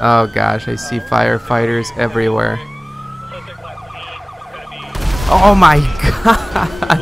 Oh gosh, I see firefighters everywhere. Oh my god!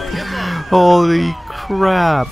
Holy crap!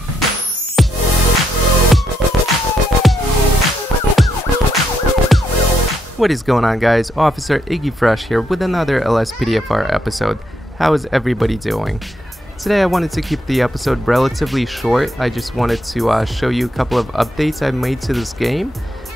What is going on guys? Officer Iggy Fresh here with another LSPDFR episode. How is everybody doing? Today I wanted to keep the episode relatively short. I just wanted to uh, show you a couple of updates I made to this game.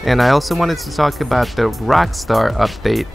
And I also wanted to talk about the Rockstar update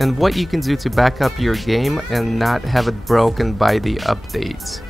and what you can do to back up your game and not have it broken by the updates.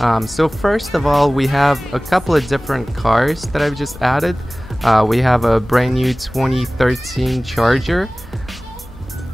Um, so first of all, we have a couple of different cars that I've just added. Uh, we have a brand new 2013 Charger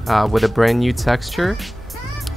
uh, with a brand new texture.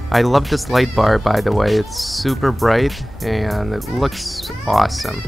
I love this light bar by the way, it's super bright and it looks awesome.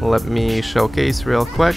Let me showcase real quick.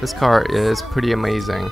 This car is pretty amazing.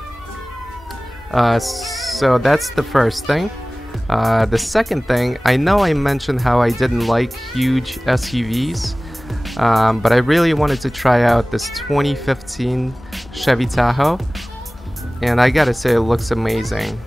Uh, so that's the first thing. Uh, the second thing, I know I mentioned how I didn't like huge SUVs, um, but I really wanted to try out this 2015 Chevy Tahoe, and I gotta say it looks amazing.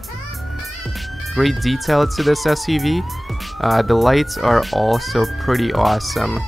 Great detail to this SUV. Uh, the lights are also pretty awesome.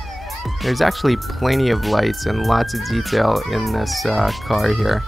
There's actually plenty of lights and lots of detail in this uh, car here.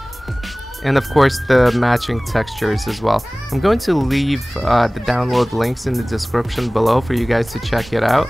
And of course the matching textures as well. I'm going to leave uh, the download links in the description below for you guys to check it out.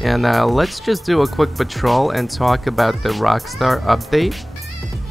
And uh, let's just do a quick patrol and talk about the Rockstar update.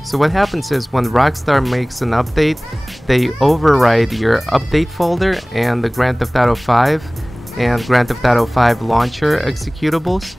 So what happens is when Rockstar makes an update, they override your update folder and the Grand Theft Auto 5 and Grand Theft Auto 5 launcher executables.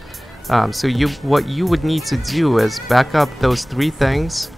Um, so you, what you would need to do is back up those three things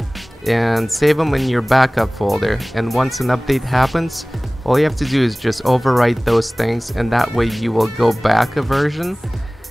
and save them in your backup folder. And once an update happens, all you have to do is just overwrite those things and that way you will go back a version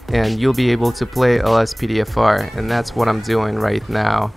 and you'll be able to play LSPDFR and that's what I'm doing right now.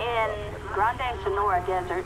In Grand Senora Desert.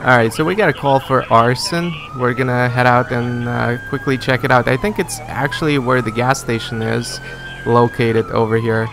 Alright, so we got a call for arson. We're gonna head out and uh, quickly check it out. I think it's actually where the gas station is located over here.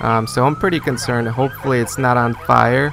Um, so I'm pretty concerned. Hopefully it's not on fire.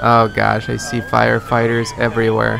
Oh gosh, I see firefighters everywhere.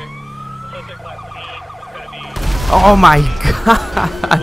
Oh my god!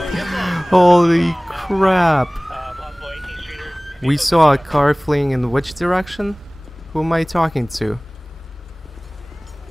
Holy crap! We saw a car fleeing in which direction? Who am I talking to?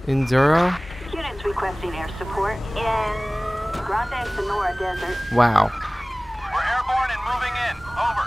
Enduro? Units requesting air support in Grand Senora Desert. Wow. We're airborne and moving in. Over.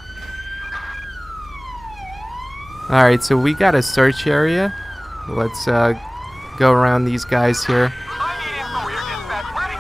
Alright, so we got a search area. Let's uh, go around these guys here. I need info here, dispatch. Where'd he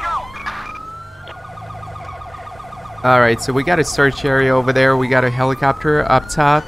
go? Alright, so we got a search area over there. We got a helicopter up top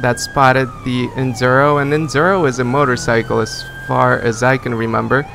that spotted the Enduro. And Enduro is a motorcycle as far as I can remember.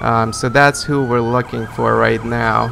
Um, so that's who we're looking for right now.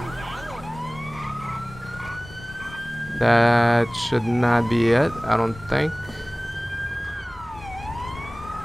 That should not be it, I don't think.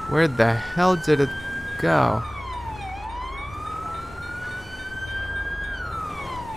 Where the hell did it go?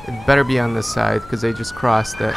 It better be on this side because they just crossed it.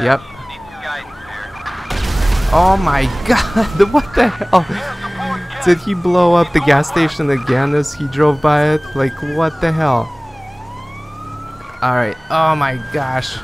Yep. Need some guidance here. Oh my god, what the hell? Did he blow up the gas station again as he drove by it? Like, what the hell? Alright, oh my gosh.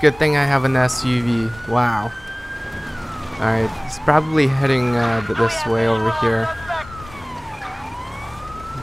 Good thing I have an SUV. Wow. Alright, he's probably heading uh, this way over here.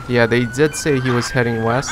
Yeah, they did say he was heading west.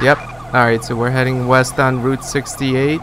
Yep. Alright, so we're heading west on Route 68.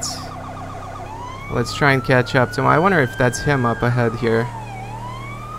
Let's try and catch up to him. I wonder if that's him up ahead here.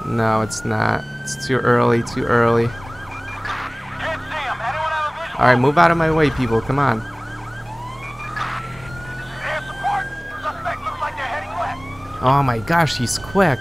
No, it's not. It's too early, too early. Alright, move out of my way, people. Come on. Oh my gosh, he's quick.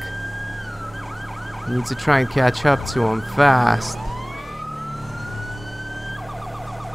Need to try and catch up to him fast.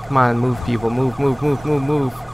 Come on, move, people. Move, move, move, move, move.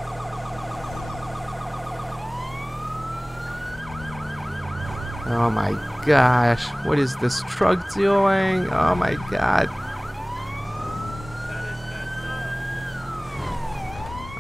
Oh my gosh. What is this truck doing? Oh my god.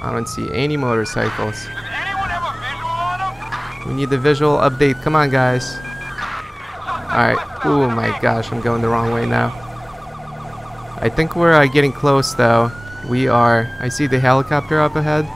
I don't see any motorcycles. We need the visual update. Come on, guys. Alright. Oh my gosh, I'm going the wrong way now. I think we're uh, getting close, though. We are. I see the helicopter up ahead.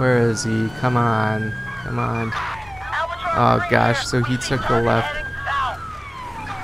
Where is he? Come on. Come on. Oh gosh, so he took the left.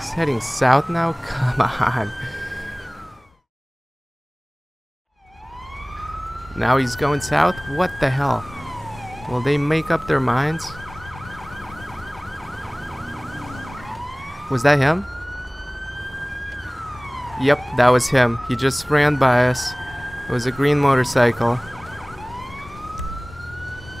He's heading south now? Come on. Now he's going south? What the hell? Will they make up their minds? Was that him? Yep, that was him. He just ran by us. It was a green motorcycle.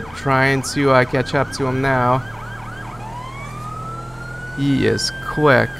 Trying to uh, catch up to him now. He is quick.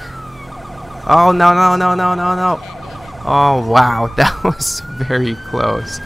Oh, no, no, no, no, no, no. Oh, wow. That was very close.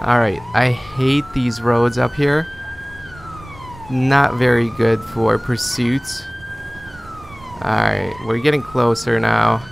Alright, I hate these roads up here. Not very good for pursuits. Alright, we're getting closer now.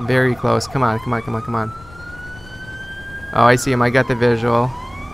Very close. Come on, come on, come on, come on. Oh, I see him. I got the visual.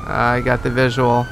I got the visual.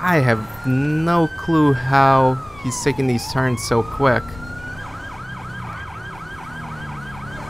I have no clue how he's taking these turns so quick.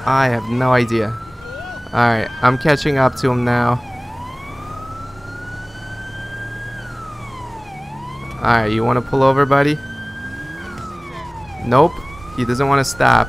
I have no idea. Alright, I'm catching up to him now. Alright, you want to pull over, buddy? Nope, he doesn't want to stop.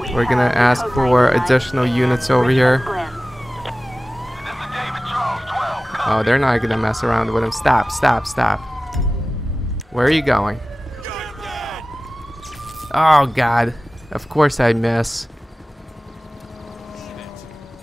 We We're gonna ask for additional units over here. Glen. This is David Charles 12. Oh, they're not gonna mess around with him. Stop, stop, stop. Where are you going? Oh, God. Of course I miss.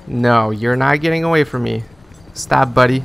No, you're not getting away from me. Stop, buddy.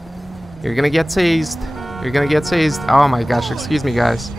You're gonna get tased. You're gonna get tased. Oh my gosh, excuse me, guys.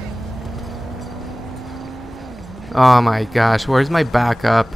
Oh my gosh, where's my backup?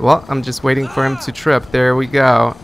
Well, I'm just waiting for him to trip. There we go.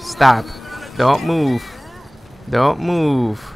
Stop. Don't move. Don't move.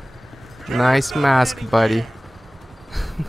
Nice mask, buddy.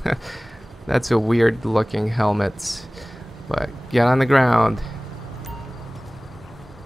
That's a weird looking helmet. But get on the ground.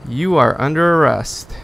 You are under arrest.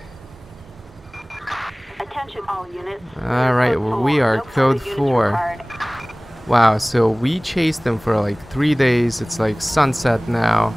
Attention all units. All right, well, we are No code four. Wow, so we chased them for like three days. It's like sunset now.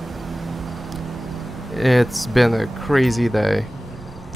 It's been a crazy day.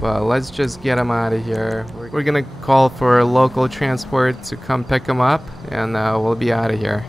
But let's just get them out of here. We're, we're gonna call for local transport to come pick them up, and uh, we'll be out of here.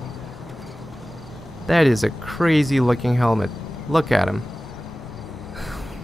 That is a crazy looking helmet. Look at him.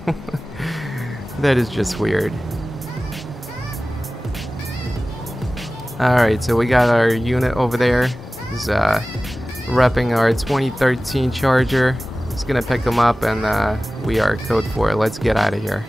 that is just weird. Alright, so we got our unit over there. He's uh, repping our 2013 Charger. He's gonna pick him up and uh, we are code for it. Let's get out of here.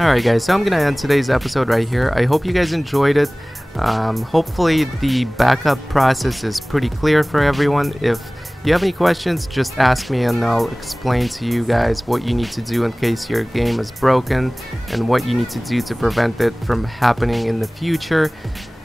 Alright guys, so I'm gonna end today's episode right here. I hope you guys enjoyed it. Um, hopefully the backup process is pretty clear for everyone. If you have any questions, just ask me and I'll explain to you guys what you need to do in case your game is broken and what you need to do to prevent it from happening in the future.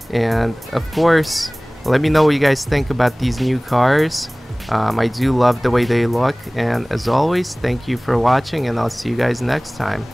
And of course, let me know what you guys think about these new cars. Um, I do love the way they look. And as always, thank you for watching and I'll see you guys next time.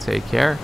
Take care.